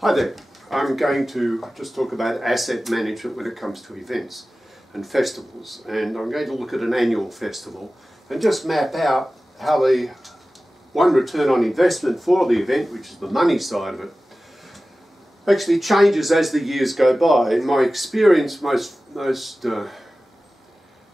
Hi there. I'm going to just talk about asset management when it comes to events and festivals. And I'm going to look at an annual festival and just map out how the one return on investment for the event, which is the money side of it, actually changes as the years go by. In my experience, most, most uh,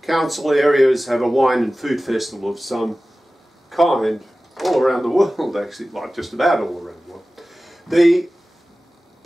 council areas have a wine and food festival of some kind all around the world, actually, like just about all around the world. The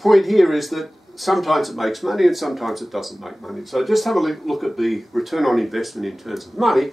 point here is that sometimes it makes money and sometimes it doesn't make money. So just have a look at the return on investment in terms of money.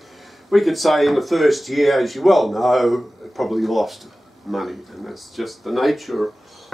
We could say in the first year, as you well know, it probably lost money and that's just the nature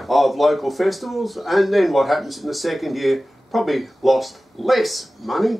of local festivals. And then what happens in the second year, probably lost less money.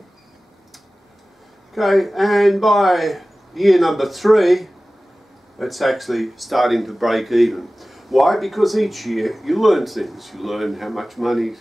Okay, and by year number three, it's actually starting to break even. Why? Because each year you learn things. You learn how much money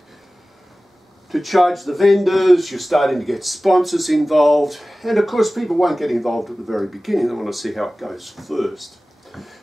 to charge the vendors, you're starting to get sponsors involved, and of course people won't get involved at the very beginning, they want to see how it goes first.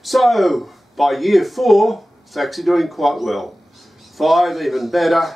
So, by year four, it's actually doing quite well. Five, even better,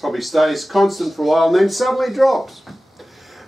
probably stays constant for a while and then suddenly drops.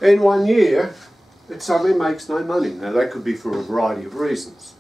In one year, it suddenly makes no money. Now that could be for a variety of reasons.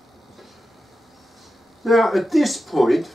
Now, at this point,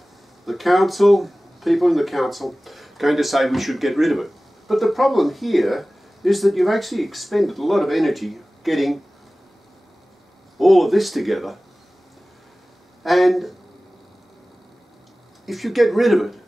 the council, people in the council, are going to say we should get rid of it. But the problem here is that you've actually expended a lot of energy getting all of this together. And if you get rid of it,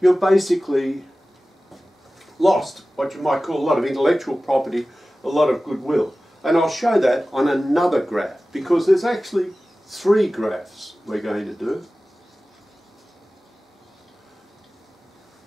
you're basically lost what you might call a lot of intellectual property, a lot of goodwill. And I'll show that on another graph because there's actually three graphs we're going to do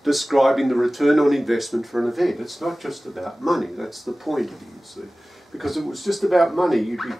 describing the return on investment for an event. It's not just about money, that's the point of it, you see. Because if it was just about money, you'd be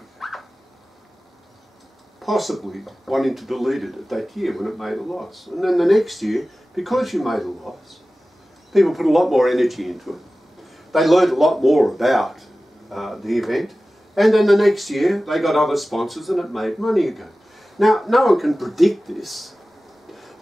possibly wanting to delete it at that year when it made a loss. And then the next year, because you made a loss, people put a lot more energy into it. They learned a lot more about uh, the event and then the next year, they got other sponsors and it made money again. Now, no one can predict this,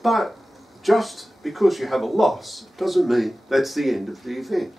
but just because you have a loss doesn't mean that's the end of the event.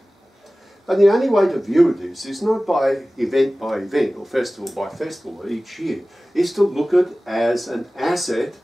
And the only way to view this is not by event by event or festival by festival each year, is to look at it as an asset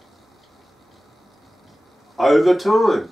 over time.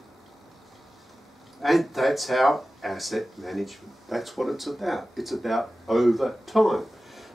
And that's how asset management, that's what it's about. It's about over time.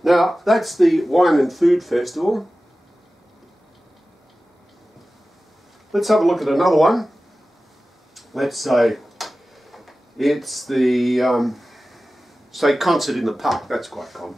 Now, that's the Wine and Food Festival. Let's have a look at another one. Let's say it's the, um, say, concert in the park. That's quite common.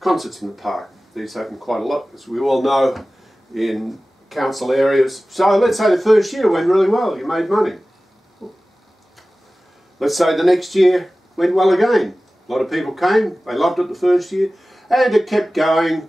Concerts in the park. These happen quite a lot, as we all know, in council areas. So let's say the first year went really well. You made money. Let's say the next year went well again. A lot of people came. They loved it the first year. And it kept going,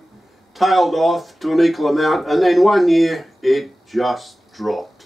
tailed off to an equal amount, and then one year it just dropped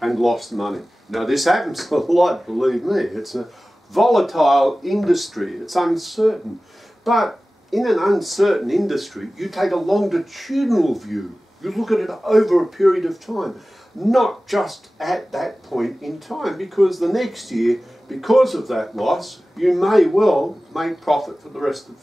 and lost money. Now this happens a lot, believe me. It's a volatile industry, it's uncertain. But in an uncertain industry, you take a longitudinal view. You look at it over a period of time, not just at that point in time, because the next year because of that loss, you may well make profit for the rest of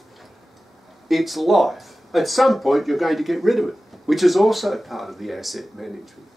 its life. At some point, you're going to get rid of it, which is also part of the asset management.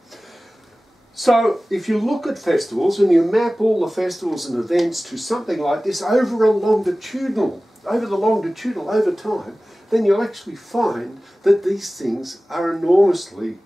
So, if you look at festivals and you map all the festivals and events to something like this over a longitudinal, over the longitudinal, over time, then you'll actually find that these things are enormously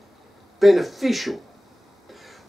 beneficial.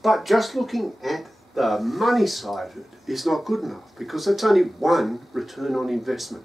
But just looking at the money side of it is not good enough because that's only one return on investment.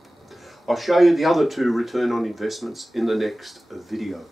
I'll show you the other two return on investments in the next video.